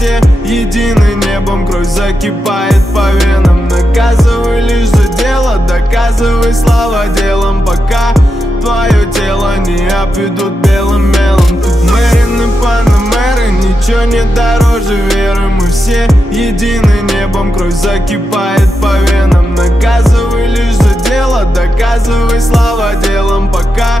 все едины небом Кровь закипает по венам. Наказывай лишь за дело, доказывай слава делом. Пока твое тело не обведут белым мелом. Тут мэрины, панамеры, ничего не дороже веры. Мы все едины небом, кровь закипает по венам. Наказывай лишь за дело, доказывай слава делом. Пока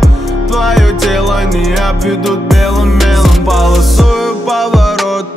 твое тело не обведут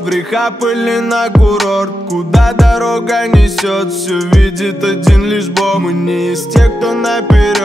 в река пыли на курорт. Куда дорога несет, все видит один лишь Бог. Мы не из тех, кто наперед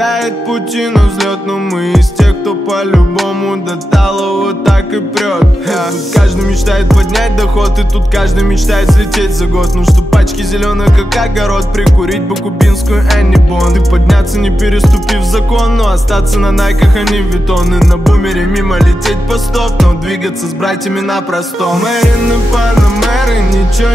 гадает пути на взлет Но мы из тех, кто по-любому до талого так и прет Тут каждый мечтает поднять доход И тут каждый мечтает слететь за год. Ну что пачки зеленых, как огород Прикурить бы кубинскую Энни Бонд И подняться, не переступив закон Но остаться на найках, а не витоны На бумере мимо лететь по стоп Но двигаться с братьями на простом. Мэрины, панамеры, ничего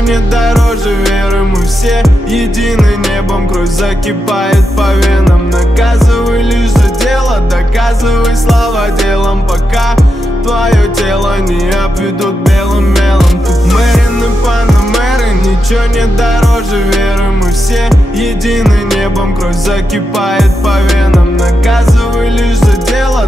не дороже веры. Мы все едины небом Кровь закипает по венам. Наказывай лишь за дело Доказывай слава делом. Пока твое тело не обведут белым мелом. Тут мэрины, панамеры, ничего не дороже веры. Мы все едины небом Кровь закипает по венам. Наказывай лишь за дело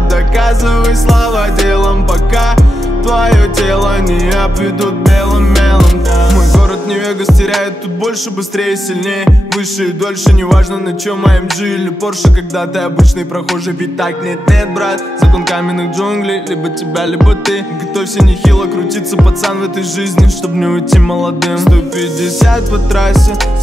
Доказывай слава делом. Пока твое тело не обведут белым мелом. Мой город не Вегас теряет тут больше, быстрее, сильнее Выше и дольше, неважно на чем AMG или Porsche Когда ты обычный прохожий, ведь так нет, нет, брат Закон каменных джунглей, либо тебя, либо ты. Готовься нехило крутиться, пацан, в этой жизни Чтоб не уйти молодым. 150 по трассе, в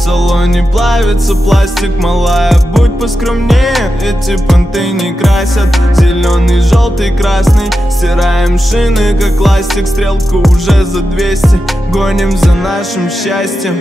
салоне плавится пластик. Малая, будь поскромнее, эти понты не красят. Зеленый, желтый, красный, стираем шины, как ластик Стрелка уже за 200, гоним за нашим счастьем.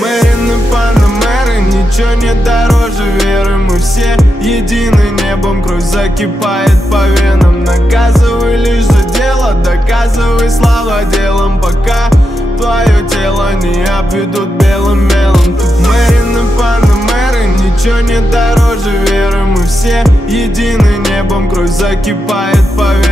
Мэрины, панамеры, ничего не дороже веры. Мы все едины небом, кровь закипает по венам. Наказывай лишь за дело, доказывай слава делом. Пока твое тело не обведут белым мелом. Тут мэрины, панамеры, ничего не дороже веры. Мы все едины небом, кровь закипает по венам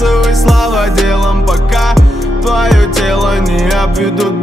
дело, доказывай слава делом Пока твое тело не обведут